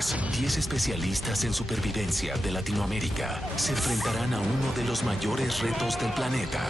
10 especialistas en supervivencia de Latinoamérica se enfrentarán a uno de los mayores retos del planeta.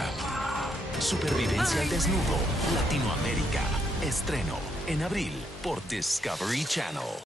Supervivencia al desnudo, Latinoamérica. Estreno en abril por Discovery Channel.